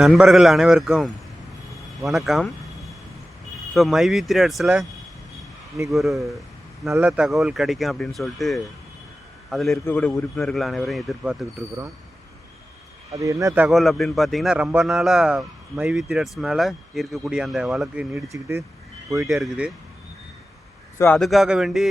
நண்பர்கள் அனைவருக்கும் வணக்கம். ஸோ மைவி த்ரேட்ஸில் இன்றைக்கி ஒரு நல்ல தகவல் கிடைக்கும் அப்படின்னு சொல்லிட்டு அதில் இருக்கக்கூடிய உறுப்பினர்கள் அனைவரும் எதிர்பார்த்துக்கிட்டு இருக்கிறோம். அது என்ன தகவல் அப்படின்னு பார்த்தீங்கன்னா ரொம்ப நாளாக மைவி த்ரேட்ஸ் மேலே இருக்கக்கூடிய அந்த வழக்கு நீடிச்சுக்கிட்டு போயிட்டே இருக்குது. ஸோ அதுக்காக வேண்டி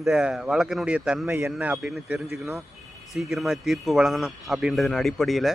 இந்த வழக்கினுடைய தன்மை என்ன அப்படின்னு தெரிஞ்சுக்கணும். சீக்கிரமாக தீர்ப்பு வழங்கணும் அப்படின்றதன் அடிப்படையில்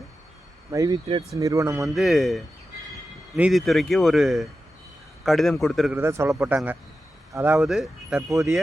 மைவி த்ரெட்ஸ் நிறுவனம் வந்து நீதித்துறைக்கு ஒரு கடிதம் கொடுத்துருக்கிறதா சொல்லப்பட்டாங்க. அதாவது தற்போதைய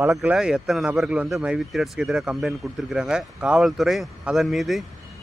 வழக்கில் எத்தனை நபர்கள் வந்து மைவி த்ரெட்ஸ்க்கு எதிராக கம்ப்ளைண்ட் கொடுத்துருக்குறாங்க காவல்துறை அதன் மீது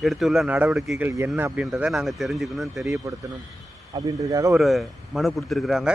எடுத்துள்ள நடவடிக்கைகள் என்ன அப்படின்றத நாங்கள் தெரிஞ்சுக்கணும் தெரியப்படுத்தணும் அப்படின்றதுக்காக ஒரு மனு கொடுத்துருக்குறாங்க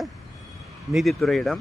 நீதித்துறையிடம்.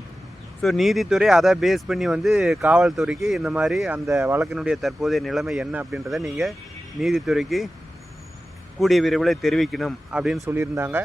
ஸோ நீதித்துறை அதை பேஸ் பண்ணி வந்து காவல்துறைக்கு இந்த மாதிரி அந்த வழக்கினுடைய தற்போதைய நிலைமை என்ன அப்படின்றத நீங்கள் நீதித்துறைக்கு கூடிய விரைவில் தெரிவிக்கணும் அப்படின்னு சொல்லியிருந்தாங்க.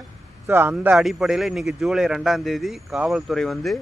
ஸோ அந்த அடிப்படையில் இன்றைக்கி ஜூலை ரெண்டாம் தேதி காவல்துறை வந்து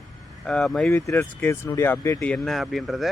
மைவி கேஸினுடைய அப்டேட் என்ன அப்படின்றத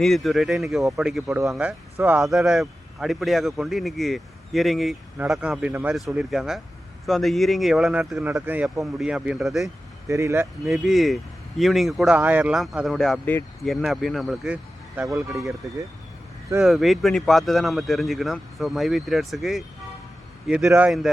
நீதித்துறையிட்ட இன்றைக்கி ஒப்படைக்கப்படுவாங்க. ஸோ அதோட அடிப்படையாக கொண்டு இன்றைக்கி ஹியரிங்கு நடக்கும் அப்படின்ற மாதிரி சொல்லியிருக்காங்க. ஸோ அந்த ஹியரிங்கு எவ்வளோ நேரத்துக்கு நடக்கும் எப்போ முடியும் அப்படின்றது தெரியல. மேபி ஈவினிங் கூட ஆயிரலாம். அதனுடைய அப்டேட் என்ன அப்படின்னு நம்மளுக்கு தகவல் கிடைக்கிறதுக்கு. ஸோ வெயிட் பண்ணி பார்த்து தான் நம்ம தெரிஞ்சுக்கணும். ஸோ மைவி த்ரேட்ஸுக்கு எதிராக இந்த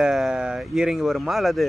இயரிங் வருமா அல்லது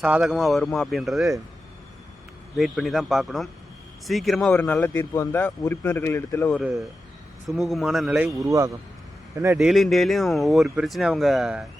சாதகமாக வருமா அப்படின்றது வெயிட் பண்ணி தான் பார்க்கணும். சீக்கிரமாக ஒரு நல்ல தீர்ப்பு வந்தால் உறுப்பினர்கள் இடத்துல ஒரு சுமூகமான நிலை உருவாகும். ஏன்னா டெய்லியும் டெய்லியும் ஒவ்வொரு பிரச்சனையும் அவங்க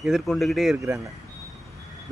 எதிர்கொண்டுக்கிட்டே இருக்கிறாங்க.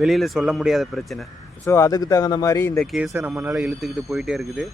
வெளியில் சொல்ல முடியாத பிரச்சனை. ஸோ அதுக்கு தகுந்த மாதிரி இந்த கேஸை நம்மளால் இழுத்துக்கிட்டு போயிட்டே இருக்குது.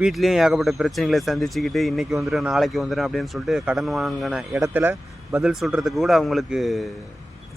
வீட்லேயும் ஏகப்பட்ட பிரச்சனைகளை சந்திச்சுக்கிட்டு இன்றைக்கி வந்துடும் நாளைக்கு வந்துடும் அப்படின்னு சொல்லிட்டு கடன் வாங்கின இடத்துல பதில் சொல்கிறதுக்கு கூட அவங்களுக்கு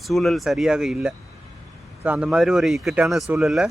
சூழல் சரியாக இல்லை. ஸோ அந்த மாதிரி ஒரு இக்கட்டான சூழலில்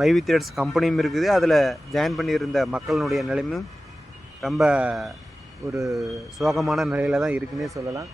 மைவி த்ரெட்ஸ் கம்பெனியும் இருக்குது. அதில் ஜாயின் பண்ணியிருந்த மக்களினுடைய நிலைமையும் ரொம்ப ஒரு சோகமான நிலையில் தான் இருக்குன்னே சொல்லலாம்.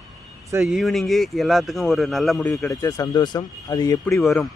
ஸோ ஈவினிங்கு எல்லாத்துக்கும் ஒரு நல்ல முடிவு கிடைச்ச சந்தோஷம். அது எப்படி வரும்?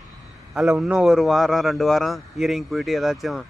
அதில் இன்னும் ஒரு வாரம் ரெண்டு வாரம் ஈரிங் போயிட்டு ஏதாச்சும்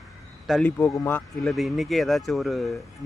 தள்ளி போகுமா? இல்லது இன்றைக்கே ஏதாச்சும் ஒரு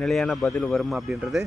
நிலையான பதில் வருமா அப்படின்றது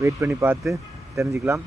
வெயிட் பண்ணி பார்த்து தெரிஞ்சுக்கலாம்.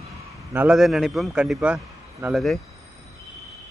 நல்லதே நினைப்போம் கண்டிப்பாக நல்லதே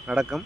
நடக்கும்.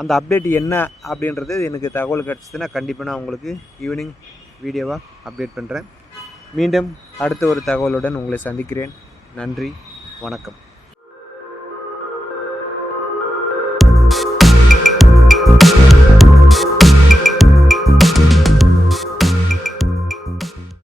அந்த அப்டேட் என்ன அப்படின்றது எனக்கு தகவல் கிடச்சிதுன்னா கண்டிப்பாக நான் உங்களுக்கு ஈவினிங் வீடியோவாக அப்டேட் பண்ணுறேன் மீண்டும் அடுத்த ஒரு தகவலுடன் உங்களை சந்திக்கிறேன். நன்றி வணக்கம்.